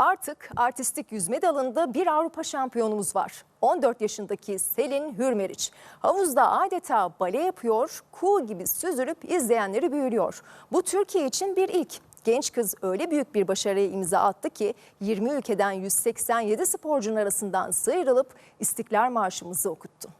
Artık artistik yüzme dalında bir Avrupa şampiyonumuz var. 14 yaşındaki Selin Hürmeriç. Havuzda adeta bale yapıyor, kuğu gibi süzülüp izleyenleri büyülüyor. Bu Türkiye için bir ilk. Genç kız öyle büyük bir başarıya imza attı ki 20 ülkeden 187 sporcunun arasından sıyrılıp İstiklal Marşımızı okuttu.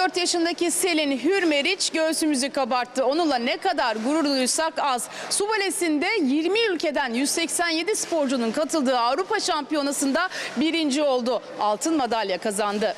14 yaşındaki Selin Hürmeriç göğsümüzü kabarttı. Onunla ne kadar gururluysak az. Su balesinde 20 ülkeden 187 sporcunun katıldığı Avrupa Şampiyonası'nda birinci oldu. Altın madalya kazandı.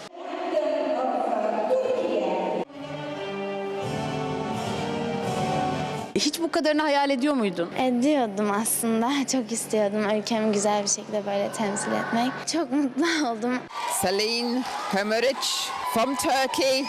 Hiç bu kadarını hayal ediyor muydun? Ediyordum aslında. Çok istiyordum ülkemi güzel bir şekilde böyle temsil etmek. Çok mutlu oldum. Celine Hömeric from Turkey.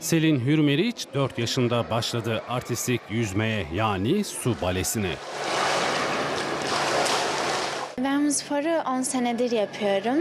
Selin Hürmeriç 4 yaşında başladı artistik yüzmeye yani su balesine. Ben bu sporu 10 senedir yapıyorum.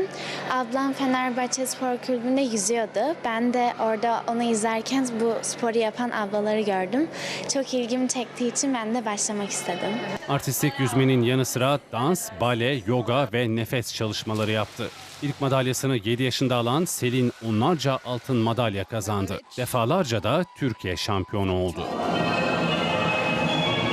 Ablam Fenerbahçe Spor Kulübü'nde yüzüyordu. Ben de orada onu izlerken bu sporu yapan ablaları gördüm. Çok ilgimi çektiği için ben de başlamak istedim. Artistik yüzmenin yanı sıra dans, bale, yoga ve nefes çalışmaları yaptı. İlk madalyasını 7 yaşında alan Selin onlarca altın madalya kazandı. Defalarca da Türkiye şampiyonu oldu.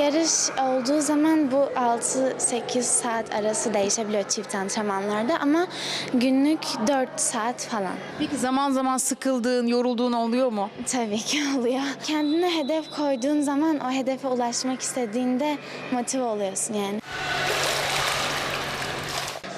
Yarış olduğu zaman bu 6-8 saat arası değişebiliyor çift antrenmanlarda ama günlük 4 saat falan. Peki zaman zaman sıkıldığın, yorulduğun oluyor mu? Tabii ki oluyor. Kendine hedef koyduğun zaman o hedefe ulaşmak istediğinde motive oluyorsun yani.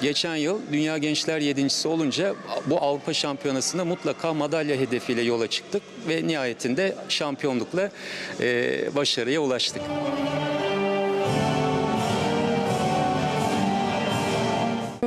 Geçen yıl Dünya Gençler Yedincisi olunca bu Avrupa Şampiyonası'nda mutlaka madalya hedefiyle yola çıktık ve nihayetinde şampiyonlukla e, başarıya ulaştık.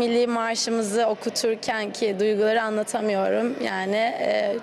Milli marşımızı okuturken ki duyguları anlatamıyorum. Yani e,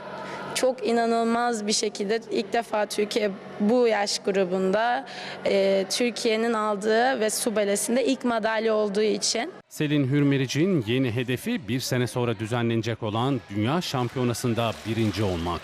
çok inanılmaz bir şekilde ilk defa Türkiye bu yaş grubunda e, Türkiye'nin aldığı ve su balesinde ilk madalya olduğu için Selin Hürmeric'in yeni hedefi bir sene sonra düzenlenecek olan Dünya Şampiyonası'nda birinci olmak.